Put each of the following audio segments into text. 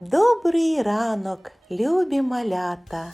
Добрий ранок, любі малята.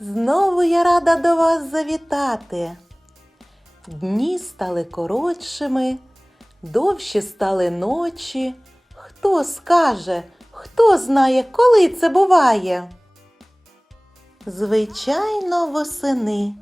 Знову я рада до вас завітати. Дні стали коротшими, довші стали ночі. Хто скаже, хто знає, коли це буває? Звичайно, восени.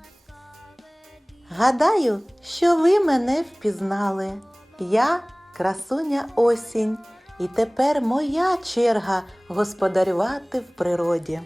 Гадаю, що ви мене впізнали. Я красуня осінь, і тепер моя черга господарювати в природі.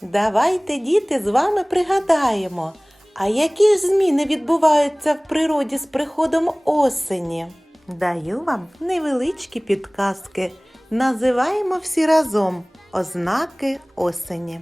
Давайте, діти, з вами пригадаємо, а які ж зміни відбуваються в природі з приходом осені? Даю вам невеличкі підказки. Називаємо всі разом ознаки осені.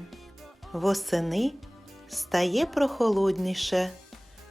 Восени стає прохолодніше,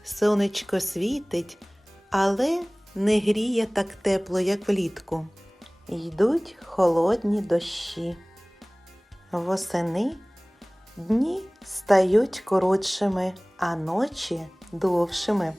сонечко світить, але не гріє так тепло, як влітку. Йдуть холодні дощі. Восени дні стають коротшими, а ночі довшими.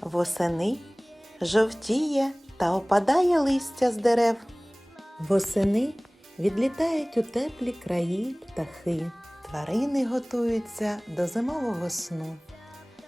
Восени жовтіє та опадає листя з дерев. Восени відлітають у теплі краї птахи. Тварини готуються до зимового сну.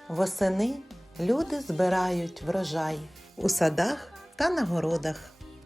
Восени люди збирають врожай у садах та на городах.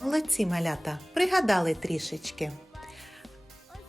Молодці малята, пригадали трішечки.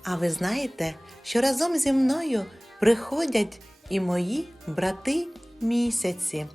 А ви знаєте, що разом зі мною приходять і мої брати місяці.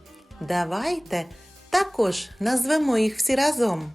Давайте також назвемо їх всі разом.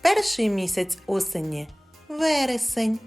Перший місяць осені вересень.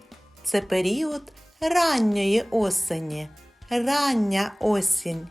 Це період ранньої осені, рання осінь.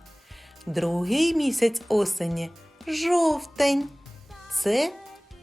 Другий місяць осені жовтень. Це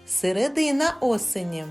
середина осені.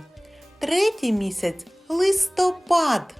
Третій місяць листопад.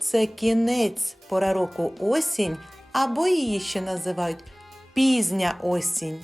Це кінець пора року осінь, або її ще називають пізня осінь.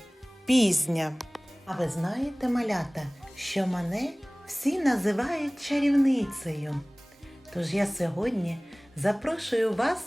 Пізня. А ви знаєте, малята, що мене всі називають чарівницею. Тож я сьогодні запрошую вас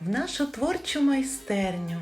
в нашу творчу майстерню.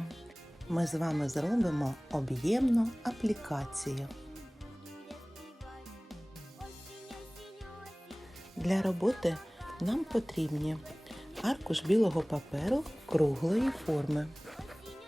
Ми з вами зробимо об'ємну аплікацію. Для роботи нам потрібні аркуш білого паперу круглої форми,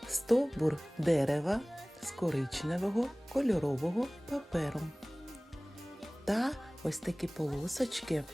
стовбур дерева з коричневого кольорового паперу та ось такі полосочки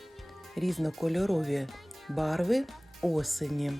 різнокольорові барви осені,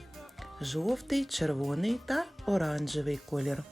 жовтий, червоний та оранжевий колір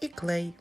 і клей.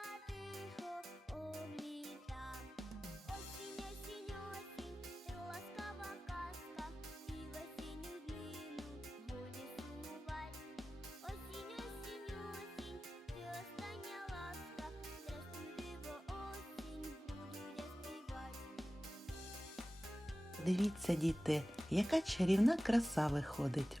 Дивіться, діти, яка чарівна краса виходить.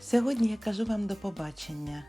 Сьогодні я кажу вам до побачення,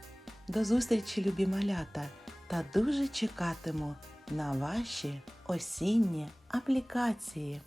до зустрічі, любі малята, та дуже чекатиму на ваші осінні аплікації.